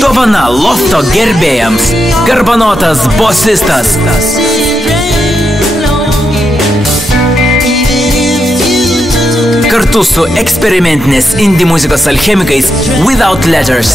Dovana lofto gerbėjams. Garbanotas bosistas. Kartu su eksperimentinės indie muzikos alchemikais Without Letters.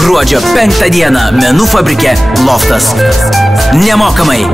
Gruodžio 5 dieną menų fabrike Loftas. Nemokamai.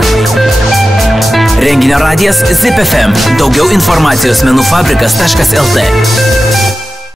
Renginio radijas ZipFM. Daugiau informacijos menufabrikas.lt.